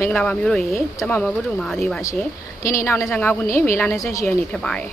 မင်္ဂလာပါမျိုးတို့ရေကျမမဘုဒ္ဓမာသေးပါရှင်ဒီနေ့နောက်25ခုနှစ်မေလ28ရက်နေ့ဖြစ်ပါတယ်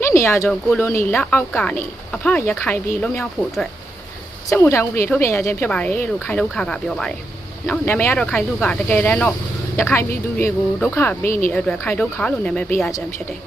နှစ်နေရာကျော်ကိုလိုနီလက်အောက်ကနေအဖရခိုင်ပြည်လွတ်မြောက်ဖို့အတွက်စစ်မှုထမ်းဥပဒေထုတ်ပြန်ရခြင်းဖြစ်ပါတယ်လို့ခိုင်ဒုက္ခကပြောပါတယ်နော်နာမည်ကတော့ခိုင်ဒုက္ခတကယ်တမ်းတော့ရခိုင်ပြည်သူတွေကိုဒုက္ခပေးနေတဲ့အတွက်ခိုင်ဒုက္ခလို့နာမည်ပေးရခြင်းဖြစ်တယ်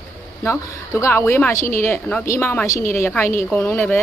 နော်သူကအဝေးမှာရှိနေတဲ့နော်ပြည်မမှာရှိနေတဲ့ရခိုင်တွေအကုန်လုံးလည်းပဲ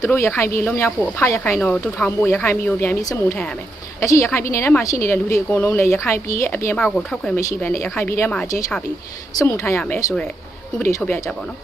သူတို့ရခိုင်ပြည်လွတ်မြောက်ဖို့အဖရခိုင်တော်တူထောင်ဖို့ရခိုင်ပြည်ကိုပြန်ပြီးစစ်မှုထမ်းရမယ်။လက်ရှိရခိုင်ပြည်နယ်ထဲမှာရှိနေတဲ့လူတွေအကုန်လုံးလည်းရခိုင်ပြည်ရဲ့အပြင်ဘက်ကိုထွက်ခွင့်မရှိဘဲနဲ့ရခိုင်ပြည်ထဲမှာအကျဉ်းချပြီးစစ်မှုထမ်းရမယ်ဆိုတဲ့ဥပဒေထုတ်ပြန်ကြပါတော့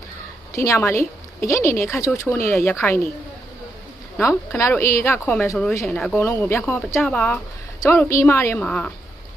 ။ဒီညမှာလေအရင်နေနေခတ်ချိုးချိုးနေတဲ့ရခိုင်နေနော်ခင်ဗျားတို့အေအေကခေါ်မယ်ဆိုလို့ရှိရင်လည်းအကုန်လုံးကိုပြန်ခေါ်ကြပါ။ကျမတို့ပြည်မထဲမှာ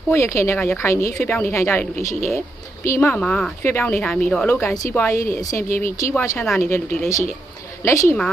ဟိုရခဲနဲ့ကရခိုင်နေရွှေ့ပြောင်းနေထိုင်ကြတဲ့လူတွေရှိတယ်။ပြည်မမှာရွှေ့ပြောင်းနေထိုင်ပြီးတော့အလုပ်ကန်စီးပွားရေးတွေအဆင်ပြေပြီးကြီးပွားချမ်းသာနေတဲ့လူတွေလည်းရှိတယ်။ လက်ရှိမှာ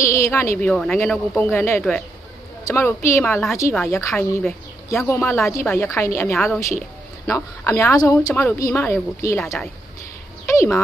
အေအေကနေပြီးတော့နိုင်ငံတော်ကိုပုံကန်တဲ့အတွက်ကျမတို့ပြေးမှာလာကြည့်ပါရခိုင်ကြီးပဲရန်ကုန်မှာလာကြည့်ပါရခိုင်ကြီးအများဆုံးရှိတယ်နော်အများဆုံးကျမတို့ပြည်မတွေကိုပြေးလာကြတယ်အဲ့ဒီမှာ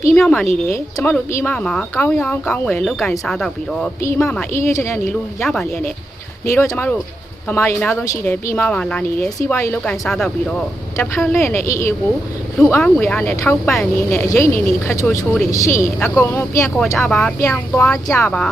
ပြည်မြောက်မှာနေတယ်ကျမတို့ပြည်မမှာကောင်းရောင်းကောင်းဝယ်လောက်ကင်စားတော့ပြီးတော့ပြည်မမှာအေးအေးချမ်းချမ်းနေလို့ရပါလျက်နဲ့နေတော့ကျမတို့ ဗမာတွေအများဆုံးရှိတယ်ပြည်မမှာလာနေတယ်စီးပွားရေးလောက်ကင်စားတော့ပြီးတော့တစ်ဖက်လက်နဲ့အေးအေးကိုလူအားငွေအားနဲ့ထောက်ပံ့နေနဲ့အရေးနေနေခက်ချိုးချိုးတွေရှိရင်အကုန်လုံးပြန်ခေါ်ကြပါပြန်သွားကြပါ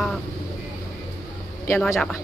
ပြန်သွားကြပါ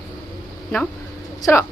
နော်ဆိုတော့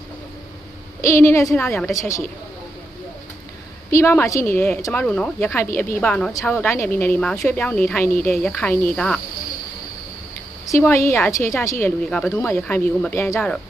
အေးအနေနဲ့စဉ်းစားကြရမှာတစ်ချက်ရှိတယ်ပြီးပါမှာရှိနေတဲ့ကျမတို့နော်ရခိုင်ပြည်အပြည်ပါနော်6တိုင်းနယ်ပြည်နယ်တွေမှာရွှေ့ပြောင်းနေထိုင်နေတဲ့ရခိုင်တွေကစီးပွားရေးရအခြေချရှိတဲ့လူတွေကဘယ်သူမှရခိုင်ပြည်ကိုမပြန်ကြတော့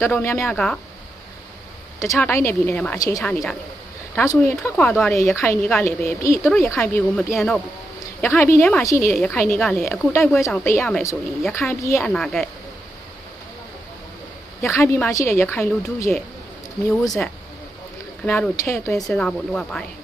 တော်တော်များများကတခြားတိုင်းနယ်ပြည်နယ်တွေမှာအခြေချနေကြတယ်ဒါဆိုရင်ထွက်ခွာသွားတဲ့ရခိုင်တွေကလည်းပဲပြီးသူတို့ရခိုင်ပြည်ကိုမပြန်တော့ဘူးရခိုင်ပြည်ထဲမှာရှိနေတဲ့ရခိုင်တွေကလည်းအခုတိုက်ပွဲကြောင့်တေးရမယ်ဆိုရင်ရခိုင်ပြည်ရဲ့အနာဂတ်ရခိုင်ပြည်မှာရှိတဲ့ရခိုင်လူထုရဲ့မျိုးဆက်ခင်ဗျားတို့ထဲ့သွင်းစဉ်းစားဖို့လိုအပ်ပါတယ်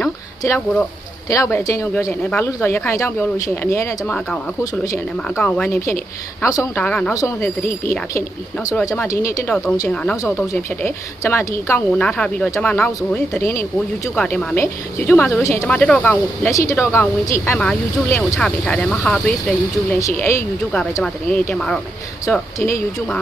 နော်ဒီလောက်ကိုတော့ ဒီလောက်ပဲအချင်းချင်းပြောချင်တယ်ဘာလို့လဲဆိုတော့ရခိုင်အကြောင်းပြောလို့ရှိရင်အများနဲ့ကျွန်မအကောင်အခုဆိုလို့ရှိရင်လည်းမအကောင်ဝိုင်းနေဖြစ်နေနောက်ဆုံးဒါကနောက်ဆုံးသတိပေးတာဖြစ်နေပြီနောက်ဆိုတော့ကျွန်မဒီနေ့တက်တော့၃ချင်းကနောက်ဆုံး၃ချင်းဖြစ်တယ်ကျွန်မဒီအကောင်ကိုနားထားပြီးတော့ကျွန်မနောက်ဆိုရင်သတင်းတွေကို YouTube ကတင်ပါမယ် YouTube မှာဆိုလို့ရှိရင်ကျွန်မတက်တော့ကောင်ကိုလက်ရှိတက်တော့ကောင်ဝင်ကြည့်အဲ့မှာ YouTube link ကိုချပေးထားတယ်မဟာ base တဲ့ YouTube link ရှိတယ်အဲ့ဒီ YouTube ကပဲကျွန်မသတင်းတွေတင်ပါတော့မယ်ဆိုတော့ဒီနေ့ YouTube မှာ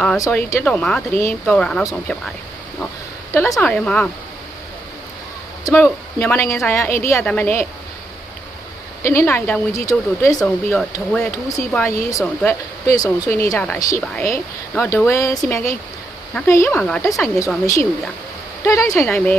အာ sorry TikTok မှာသတင်းပြောတာနောက်ဆုံးဖြစ်ပါတယ်เนาะတလက်စာထဲမှာ ကျမတို့မြန်မာနိုင်ငံဆိုင်ရာအိန္ဒိယသမ္မတနဲ့တနင်္လာနေ့တိုင်းဝင်ကြီးချုပ်တို့တွေ့ဆုံပြီးတော့ဒဝဲထူးစီးပွားရေးဆောင်အတွက်တွေ့ဆုံဆွေးနွေးကြတာရှိပါတယ်။နော်ဒဝဲစီမံကိန်းနိုင်ငံရေးမှာကတက်ဆိုင်နေဆိုတာမရှိဘူးဗျာ။တိုက်တိုက်ဆိုင်ဆိုင်ပဲ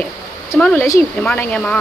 ကျမတို့လက်ရှိမြန်မာနိုင်ငံမှာ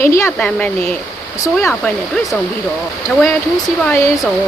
အိန္ဒိယတန်မတ်နဲ့အစိုးရအဖွဲ့နဲ့တွေ့ဆုံပြီးတော့ဒဝဲထူးစီးပွားရေးဆောင်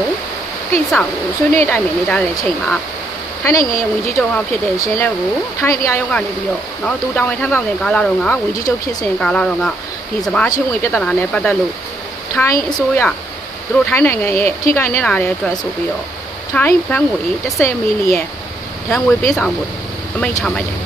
ကိစ္စကိုဆွေးနွေးတိုင်ပင်နေကြတဲ့အချိန်မှာ ထိုင်းနိုင်ငံရဲ့ဝင်ကြီးချုပ်ဟောင်းဖြစ်တဲ့ရှင်လက်ကိုထိုင်းတရားရုံးကနေပြီးတော့เนาะသူတာဝန်ထမ်းဆောင်တဲ့ကာလတော့ကဝင်ကြီးချုပ်ဖြစ်စဉ်ကာလတော့ကဒီစပားချင်းဝင်ပြဿနာနဲ့ပတ်သက်လို့ထိုင်းအစိုးရသူတို့ထိုင်းနိုင်ငံရဲ့ထိခိုက်နေလာတဲ့အတွက်ဆိုပြီးတော့ထိုင်းဘဏ်ငွေ10မီလီယံဒဏ်ငွေပေးဆောင်ဖို့အမိန့်ချမှတ်တယ်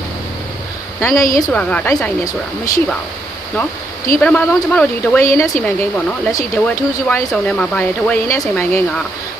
နိုင်ငံရေးဆိုတာကတိုက်ဆိုင်နေဆိုတာမရှိပါဘူးเนาะ ဒီပထမဆုံးကျမတို့ဒီဒဝဲရင်းနဲ့စီမံကိန်းပေါ့နော်လက်ရှိဒဝဲထူးစီးပွားရေးဆောင်ထဲမှာပါတဲ့ဒဝဲရင်းနဲ့စီမံကိန်းက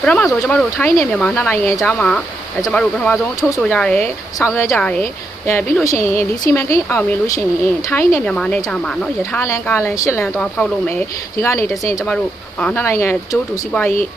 ပထမဆုံးကျမတို့ထိုင်းနဲ့မြန်မာနှစ်နိုင်ငံကြားမှာအဲကျမတို့ပထမဆုံးထုတ်ဆိုကြရဲဆောင်ရွက်ကြရဲအဲပြီးလို့ရှိရင်ဒီစီမံကိန်းအောင်မြင်လို့ရှိရင်ထိုင်းနဲ့မြန်မာနဲ့ကြားမှာနော်ယထာလန်ကားလန်ရှစ်လန်သွားဖောက်လို့မယ်ဒီကနေတစင်ကျမတို့အာနှစ်နိုင်ငံကျိုးတူစီးပွားရေး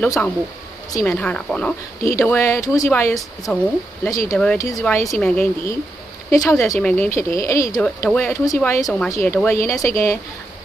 လှုပ်ဆောင်မှုစီမံထားတာပေါ့နော်ဒီဒဝဲထူးစီးပွားရေးဆောင်လက်ရှိဒဝဲထူးစီးပွားရေးစီမံကိန်းဒီ နှစ်60စီမံကိန်းဖြစ်တယ်အဲ့ဒီဒဝဲအထူးစီးပွားရေးဆောင်မှာရှိတဲ့ဒဝဲရင်းနဲ့စိတ်ကန်း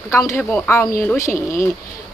အကောင့်ထဲပုံအောင်မြင်လို့ရှိရင်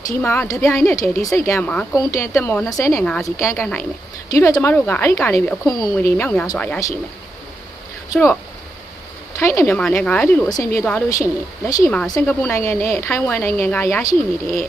ဒီမှာတပြိုင်နက်တည်းဒီစိတ်ကန်းမှာကုန်တင်တက်မော်25စီကန်းကန်းနိုင်မယ်ဒီတော့ကျမတို့ကအဲ့ဒီကနေပြီးအခွန်ဝင်ငွေတွေမြောက်များစွာရရှိမယ်ဆိုတော့ထိုင်းနဲ့မြန်မာနဲ့ကအဲ့ဒီလိုအဆင်ပြေသွားလို့ရှိရင်လက်ရှိမှာစင်ကာပူနိုင်ငံနဲ့ထိုင်းဝမ်နိုင်ငံကရရှိနေတဲ့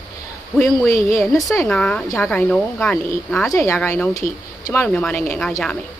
ဝင်ငွေရဲ့25ရာခိုင်နှုန်းကနေ50ရာခိုင်နှုန်းထိကျမတို့မြန်မာနိုင်ငံကရမယ်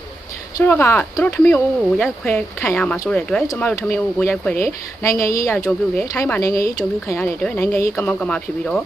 ဆိုတော့ကသူတို့ထမင်းအိုးကိုရိုက်ခွဲခံရမှာဆိုတဲ့အတွက်ကျမတို့ထမင်းအိုးကိုရိုက်ခွဲတယ်နိုင်ငံရေးရကြုံပြုတယ်ထိုင်းမှာနိုင်ငံရေးကြုံပြုခံရတဲ့အတွက်နိုင်ငံရေးကမောက်ကမဖြစ်ပြီးတော့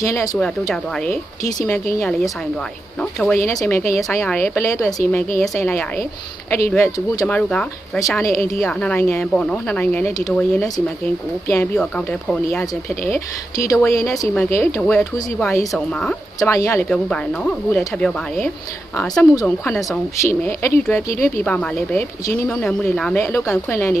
ရင်းလက်ဆိုတာတိုးကျသွားတယ်ဒီစီမံကိန်းကြီးကလည်းရပ်ဆိုင်သွားတယ်နော်တဝယ်ရင်းနဲ့စီမံကိန်းရပ်ဆိုင်ရတယ်ပလဲသွယ်စီမံကိန်းရပ်ဆိုင်လိုက်ရတယ်အဲ့ဒီအတွက်ဒီခုကျမတို့ကရုရှားနဲ့အိန္ဒိယနှစ်နိုင်ငံပေါ့နော်နှစ်နိုင်ငံနဲ့ဒီတဝယ်ရင်းနဲ့စီမံကိန်းကိုပြန်ပြီးတော့အကောင့်တဲဖော်နေရခြင်းဖြစ်တယ်ဒီတဝယ်ရင်းနဲ့စီမံကိန်းတဝယ်အထူးစီးပွားရေးဆောင်မှာကျမရင်းကလည်းပြောမှုပါတယ်နော်အခုလည်းထပ်ပြောပါတယ်အာစက်မှုဆောင်9ဆောင်ရှိမယ်အဲ့ဒီအတွက်ပြည်တွင်းပြည်ပမှာလည်းပဲရင်းနှီးမြှုပ်နှံမှုတွေလာမယ်အလုပ်ကန်ခွင့်လန်းနေ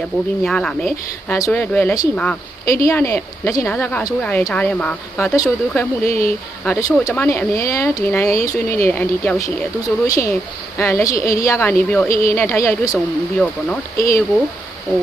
တဲ့ပိုးပြီးများလာမယ်အဲဆိုတဲ့အတွက်လက်ရှိမှာအိန္ဒိယနဲ့လက်ရှိနာဇာကအစိုးရရဲ့ကြားထဲမှာတက်ရှိုးသူခခွဲမှုလေးတွေအာတချို့ကျမနဲ့အမြဲတမ်းဒီနိုင်ငံရေးဆွေးနွေးနေတဲ့အန်တီတယောက်ရှိတယ်သူဆိုလို့ရှိရင်အဲလက်ရှိအိန္ဒိယကနေပြီးတော့ AA နဲ့ဓာတ်ရိုက်တွေ့ဆုံပြီးတော့ပေါ့နော် AA ကိုဟို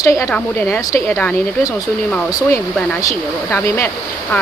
state actor မို့တဲ့နဲ့ state actor အနေနဲ့တွေ့ဆုံဆွေးနွေးမှာကိုစိုးရင်ဘူးပန်တာရှိတယ်ပေါ့ဒါပေမဲ့အာ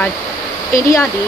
အိန္ဒိယဒီ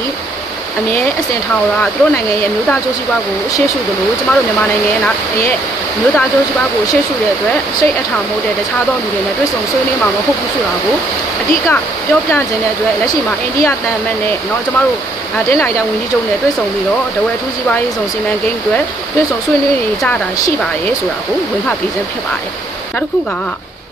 အမြဲအစင်ထောင်ကသူတို့နိုင်ငံရဲ့အမျိုးသားကျိုးစီးပွားကိုရှေ့ရှုသလိုကျမတို့မြန်မာနိုင်ငံရဲ့အမျိုးသားကျိုးစီးပွားကိုရှေ့ရှုတဲ့အတွက်စိတ်အထောင်မို့တဲ့တခြားသောလူတွေနဲ့တွေ့ဆုံဆွေးနွေးမှာမဟုတ်ဘူးဆိုတာကိုအဓိကပြောပြခြင်းတဲ့အတွက်လက်ရှိမှာအိန္ဒိယတန်မတ်နဲ့เนาะကျမတို့အတင်းလိုက်တဲ့ဝန်ကြီးချုပ်နဲ့တွေ့ဆုံပြီးတော့တဝဲထူးစီးပွားရေးဆောင်စီမံကိန်းအတွက်တွေ့ဆုံဆွေးနွေးနေကြတာရှိပါတယ်ဆိုတာကိုဝင်ဖတ်ပေးခြင်းဖြစ်ပါတယ်နောက်တစ်ခုက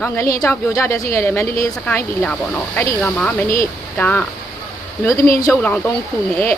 နော်ငလင်အကြောင်းပြိုကျပြည့်စည်ခဲ့တဲ့မန္တလေးစကိုင်းပီလာပေါ့နော်အဲ့ဒီကမှမနေ့က မျိုးသမီးရုပ်လောင်၃ခုနဲ့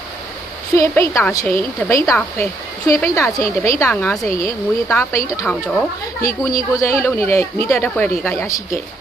ရွှေပိတ်တာချိန်တပိတ်တာခွဲရွှေပိတ်တာချိန်တပိတ်တာ90ရေငွေသားသိန်းတစ်ထောင်ကျော်ဒီကူညီကိုယ်စားရေးလုပ်နေတဲ့မိသက်တပ်ဖွဲ့တွေကရရှိခဲ့တယ်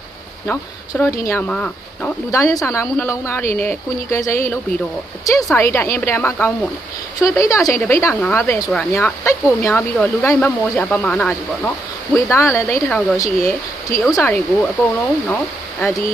နော်ဆိုတော့ဒီနေရာမှာနော်လူသားချင်းစာနာမှုနှလုံးသားတွေနဲ့ကုညီကယ်ဆယ်ရေးလုပ်ပြီးတော့အကျင့်စာရိတ္တအင်ပဒံမကောင်းမွန်တယ်ရွှေပိတ်တာချိန်တပိတ်တာ90ဆိုတာများတိတ်ကိုများပြီးတော့လူတိုင်းမမောစရာပမာဏကြီးပေါ့နော်ငွေသားကလည်းသိန်းတစ်ထောင်ကျော်ရှိရဲဒီဥစ္စာတွေကိုအကုန်လုံးနော်အဲဒီ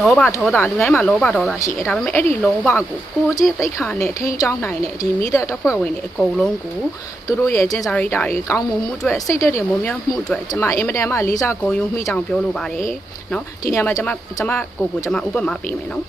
လောဘဒေါသလူတိုင်းမှာလောဘဒေါသရှိတယ်ဒါပေမဲ့အဲ့ဒီလောဘကိုကိုချင်းတိတ်ခါနဲ့ထိန်းချောင်းနိုင်တဲ့ဒီမိသက်တပ်ဖွဲ့ဝင်တွေအကုန်လုံးကိုသူတို့ရဲ့ကျင့်စာရိတ္တတွေကောင်းမွန်မှုအတွက်စိတ်တက်တွေမွန်မြတ်မှုအတွက်ကျွန်မအင်မတန်မှလေးစားဂုဏ်ယူမိကြောင်ပြောလိုပါတယ်เนาะဒီနေရာမှာကျွန်မကျွန်မကိုကိုကျွန်မဥပမာပေးမယ်เนาะ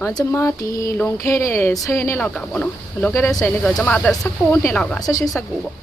အော်ကျွန်မဒီလွန်ခဲ့တဲ့10နှစ်လောက်ကပေါ့နော်လွန်ခဲ့တဲ့10နှစ်ဆိုတော့ကျွန်မအသက်16နှစ်လောက်က18 19ပေါ့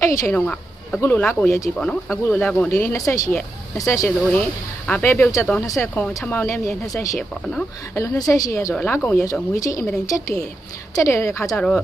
အဲ့ဒီအချိန်တုန်းက အခုလိုလက်ကုန်ရဲ့ကြီးပေါ့နော်အခုလိုလက်ကုန်ဒီနေ့28ရက်28ဆိုရင်အပဲပြုတ်ချက်တော့20ခွန်ချမောင်းနဲ့မြေ28ပေါ့နော်အဲ့လို28ရက်ဆိုတော့လက်ကုန်ရဲ့ဆိုငွေကြီးအင်မတန်ကြက်တယ်ကြက်တယ်တဲ့ခါကျတော့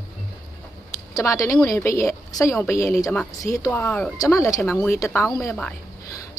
ကျမတနင်္ဂနွေပိတ်ရဲ့စက်ရုံပိတ်ရဲ့လေကျမဈေးသွားတော့ကျမလက်ထဲမှာငွေ1000ပဲပါတယ်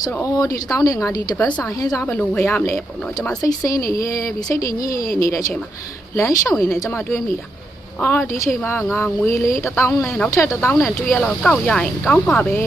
ဆိုတော့အော်ဒီ1000နဲ့ငါဒီတပတ်စာဟင်းစားဘယ်လိုဝယ်ရမလဲပေါ့နော်ကျမစိတ်ဆင်းနေရဲ့ပြီးစိတ်တည်ညစ်နေတဲ့အချိန်မှာလမ်းလျှောက်ရင်းနဲ့ကျမတွေးမိတာ အာဒီချိန်မှာငါငွေလေး1000လဲနောက်ထပ်1000နဲ့တွေးရတော့ကောက်ရရင်ကောင်းမှာပဲ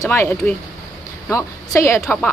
ကျမရဲ့အတွေးเนาะစိတ်ရဲ့ထွက်ပ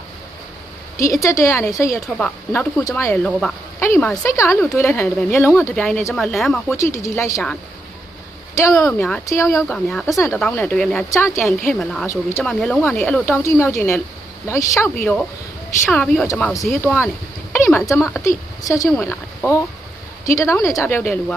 ဒီအကျက်တဲကနေစိတ်ရဲ့ထွက်ပနောက်တစ်ခုကျမရဲ့လောဘအဲ့ဒီမှာစိတ်ကအဲ့လိုတွေးလိုက်ထိုင်တယ်ပဲမျက်လုံးကတပြိုင်နဲ့ကျမလမ်းမှာဟိုကြည့်တကြီးလိုက်ရှာတယောက်ယောက်များတယောက်ယောက်ကများပတ်စံ1000နဲ့တွေးရများကြာကြံခဲ့မလားဆိုပြီးကျမမျက်လုံးကနေအဲ့လိုတောင်ကြည့်မြောက်ကျင်နဲ့လိုက်လျှောက်ပြီးတော့ရှာပြီးတော့ကျမကိုဈေးသွားနေအဲ့ဒီမှာကျမအတိဆက်ချင်းဝင်လာတယ်ဩဒီတထောင်နဲ့ကြပြောက်တဲ့လူက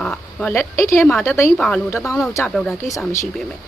လက်အိတ်ထဲမှာတသိန်းပါလို့တထောင်လောက်ကြပြောက်တာကိစ္စမရှိပေမဲ့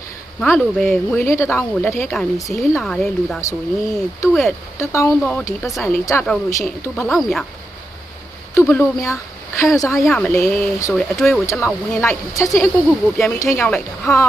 ငါလိုပဲငွေလေးတထောင်ကိုလက်ထဲကင်ပြီးဈေးလာတဲ့လူသားဆိုရင်သူ့ရဲ့တထောင်သောဒီပတ်စံလေးကြပြောက်လို့ရှိရင် तू ဘလောက်များ तू ဘလို့များခံစားရမလဲဆိုတဲ့အတွေ့ကိုကျွန်မဝင်လိုက်တယ်ချက်ချင်းအကုကုကိုပြန်ပြီးထိန်းချောက်လိုက်တာဟာ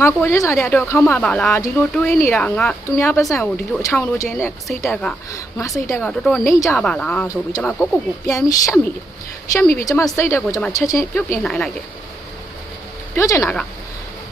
ငါကိုကျစားတဲ့အတွက်ခေါင်းမပါလားဒီလိုတွေးနေတာငါသူများပတ်စံကိုဒီလိုအချောင်လိုခြင်းနဲ့စိတ်တက်ကငါစိတ်တက်ကတော်တော်နှိမ့်ကြပါလားဆိုပြီးကျွန်မကိုကိုကိုပြန်ပြီးရှက်မိတယ်ရှက်မိပြီးကျွန်မစိတ်တက်ကိုကျွန်မချက်ချင်းပြုတ်ပြင်နိုင်လိုက်တယ်ပြောချင်တာက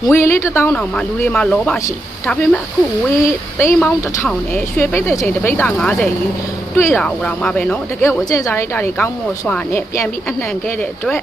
ငွေလေးတစ်သောင်းတောင်မှလူတွေမှာလောဘရှိဒါပေမဲ့အခုငွေသိန်းပေါင်းတစ်ထောင်နဲ့ရွှေပိတ်တဲ့ချိန်တပိတ်တာ90ကြီးတွေ့တာဟိုတော့မှပဲเนาะတကယ်ကိုအကျင့်စာရိတ္တတွေကောင်းမွန်စွာနဲ့ပြန်ပြီးအနှံခဲ့တဲ့အတွက်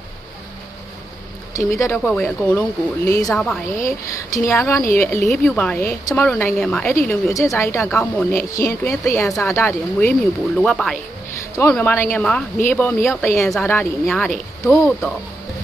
ဒီမိသက်တော့ဖွဲ့ဝင်အကုန်လုံးကိုလေးစားပါတယ်ဒီနေရာကနေအလေးပြုပါတယ်ကျမတို့နိုင်ငံမှာအဲ့ဒီလိုမျိုးအကျင့်စာရိတ္တကောင်းမွန်တဲ့ရင်တွင်းတယံဇာတတွေမွေးမြူဖို့လိုအပ်ပါတယ်ကျမတို့မြန်မာနိုင်ငံမှာမြေပေါ်မြေရောက်တယံဇာတတွေများတယ်သို့တော့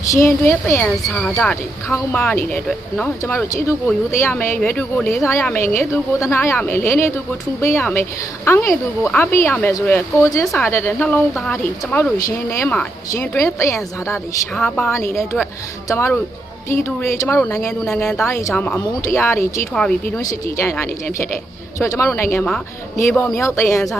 ရင်တွင်းတယံဇာတတွေခေါင်းမာနေတဲ့အတွက်เนาะကျမတို့ကျေးဇူးကိုယူသေးရမယ်ရွယ်သူကိုလေးစားရမယ်ငယ်သူကိုသနာရမယ်လဲနေသူကိုထူပေးရမယ်အငယ်သူကိုအားပေးရမယ်ဆိုရဲကိုချင်းစာတတ်တဲ့နှလုံးသားတွေကျမတို့ရင်ထဲမှာရင်တွင်းတယံဇာတတွေရှားပါနေတဲ့အတွက်ကျမတို့ ပြည်သူတွေကျမတို့နိုင်ငံသူနိုင်ငံသားတွေကြောင့်အမုန်းတရားတွေကြီးထွားပြီးပြည်တွင်းစစ်ကြီးကြံ့ရနေခြင်းဖြစ်တယ်။ဆိုတော့ကျမတို့နိုင်ငံမှာမြေပေါ်မြောက်တယံဇာ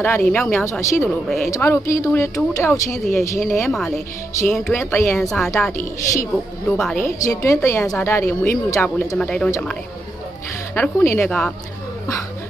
တာတွေမြောက်များစွာရှိသလိုပဲကျမတို့ပြည်သူတွေတူးတယောက်ချင်းစီရဲ့ရင်ထဲမှာလည်းရင်တွင်းတယံဇာတာတွေရှိဖို့လိုပါတယ်။ရင်တွင်းတယံဇာတာတွေမွေးမြူကြဖို့လည်းကျမတိုက်တွန်းကြပါတယ်။နောက်တစ်ခုအနေနဲ့က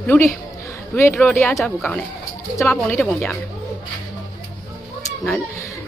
လူတွေလူတွေတော်တော်တရားကြဖို့ကောင်းတယ်။ကျမပုံလေးတစ်ပုံပြမယ်။နော်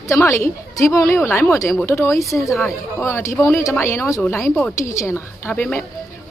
ကျမလေးဒီပုံလေးကို line ပေါ်တင်ဖို့တော်တော်ကြီးစဉ်းစားတယ်။ဟောဒီပုံလေးကျမရင်တော့ဆို line ပေါ်တီးချင်တာဒါပေမဲ့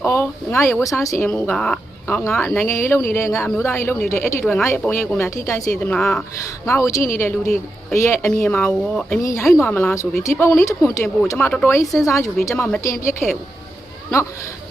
အော်ငါရဲ့ဝတ်စားစီရင်မှုကနော်ငါနိုင်ငံရေးလုပ်နေတဲ့ငါအမျိုးသားရေးလုပ်နေတဲ့အဲ့ဒီတွေငါရဲ့ပုံရိပ်ကိုများထိခိုက်စေသမလားငါ့ကိုကြည့်နေတဲ့လူတွေရဲ့အမြင်မှာရောအမြင်ရိုက်သွားမလားဆိုပြီးဒီပုံလေးတစ်ခုတင်ဖို့ကျမတော်တော်ကြီးစဉ်းစားယူပြီးကျမမတင်ပြစ်ခဲ့ဘူး နော်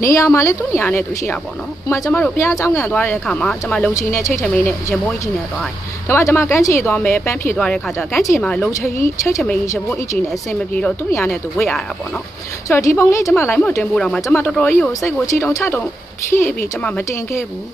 နေရာမှာလေသူ့နေရာနဲ့သူရှိတာပေါ့နော်ဥပမာကျမတို့ဘုရားเจ้าကန်သွားတဲ့အခါမှာကျမလုံချီနဲ့ချိတ်ထမိန်နဲ့ရင်ဘုံကြီးနဲ့သွားတယ်ဒါမှကျမကန်းချီသွားမယ်ပန်းဖြေသွားတဲ့အခါကျကန်းချီမှာလုံချီချိတ်ထမိန်ရင်ဘုံကြီးနဲ့အဆင်မပြေတော့သူ့နေရာနဲ့သူဝတ်ရတာပေါ့နော်ဆိုတော့ဒီပုံလေးကျမလိုက်မတင်ဖို့တော့မှကျမတော်တော်ကြီးကိုစိတ်ကိုချီတုံချတုံဖြည့်ပြီးကျမမတင်ခဲ့ဘူး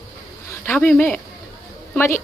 ဒါပေမဲ့မဒီ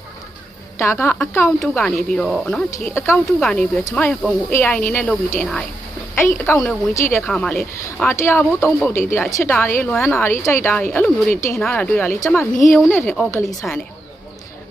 ဒါက account 2ကနေပြီးတော့เนาะဒီ account 2ကနေပြီးတော့ကျမရဲ့ပုံကို AI အနေနဲ့လုပ်ပြီးတင်လာတယ် အဲ့ဒီ account နဲ့ဝင်ကြည့်တဲ့အခါမှာလေအာတရားဘိုးသုံးပုတ်တွေတည်းတာချစ်တာတွေလွမ်းတာတွေကြိုက်တာတွေအဲ့လိုမျိုးတွေတင်လာတာတွေ့ရလေကျမမြင်ုံနဲ့တင် orgally ဆန်တယ်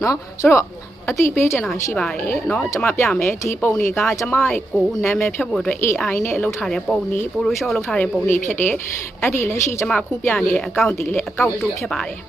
เนาะဆိုတော့အတိပေးချင်တာရှိပါတယ်เนาะကျွန်မပြမယ်ဒီပုံတွေကကျွန်မကိုနာမည်ဖြတ်ဖို့အတွက် AI နဲ့လုပ်ထားတဲ့ပုံတွေ Photoshop လုပ်ထားတဲ့ပုံတွေဖြစ်တယ်အဲ့ဒီလက်ရှိကျွန်မခုပြနေတဲ့ account တွေလည်း account 2ဖြစ်ပါတယ်